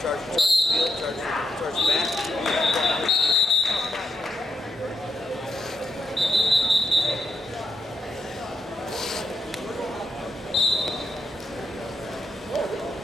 charge, charge the field, charge, charge back.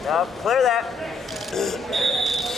Now clear that.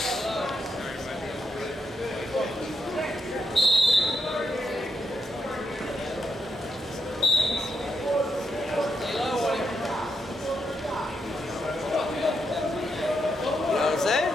You know what I'm saying?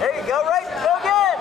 There you go, right? Go again.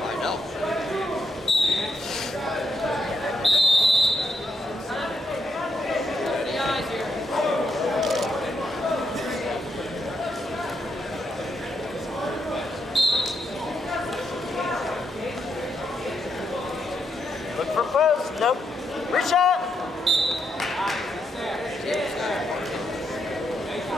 I know. Look for post. Nope. Reshot.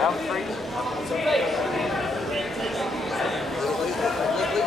Out free.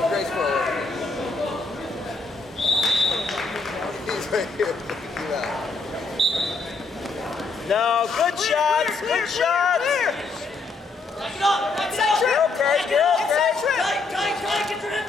Grace. He's right here. No, good shots. Good shots. You're okay. You're okay.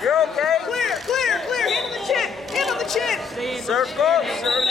You're okay. Clear, clear, clear. Hand on the chin. Hand on the chin. Circle. Circle.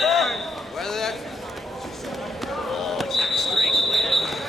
Whether that's.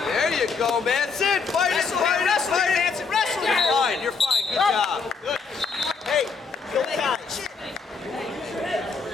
There you go, Manson. Fight it, fight it, wrestle fight it. Manson. Wrestle You're fine. You're fine. Good job. Good. Hey, go catch.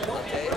Okay.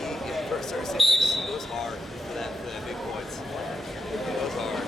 He, in first service he goes hard for that, for that big points. He goes hard.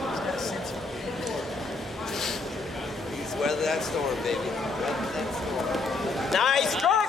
He's weather that storm, baby. Weather that storm. Nice. Drive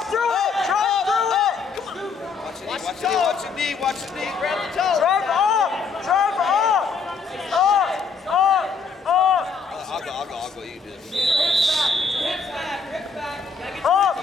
Watch your knee, watch your knee, watch knee. Grab the toe. Drive off. Drive off. Up. Up. Up. I'll go, I'll go, I'll go. You do this. Up.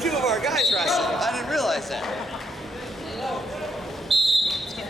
Two of our guys wrestling. I didn't realize that.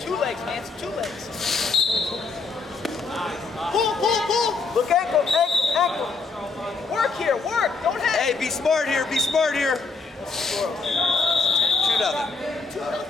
Two legs, Manson. Two legs. Pull, pull, pull. Look ankle. Ankle. Ankle. Work here. Work. Don't have. Hey, be smart here, be smart here. Two nothing.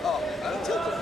Oh, I don't know.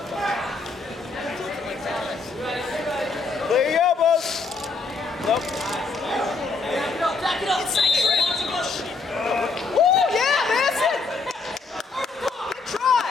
Clear your elbows. Nope. Woo, yeah, Manson. Good try.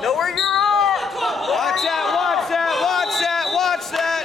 Know where you're at. Watch that, watch that, watch that, watch that.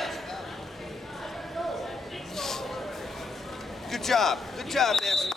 Good job, good job, Nancy.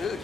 Good.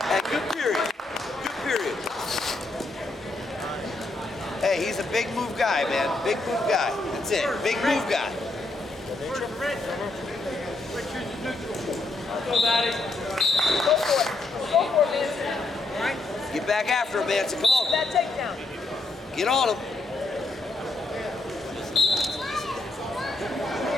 Hey, good period. Good period. Hey, he's a big move guy, man. Big move guy. That's it. Big move guy. Go for it. Go for it, Manson. Get back after him, Manson. Come on. That takedown. Get on him.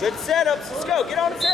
Good setups. Let's go. Get on head.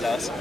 regalos.